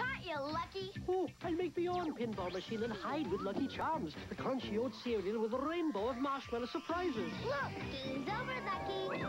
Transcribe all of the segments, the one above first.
Caught you lucky? Oh, I'll make my own pinball machine and hide with Lucky Charms, the crunchy oat cereal with a rainbow of marshmallow surprises. Look, game's over, Lucky.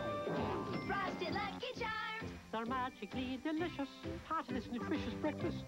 Frosted Lucky Charms. They're magically delicious, part of this nutritious breakfast.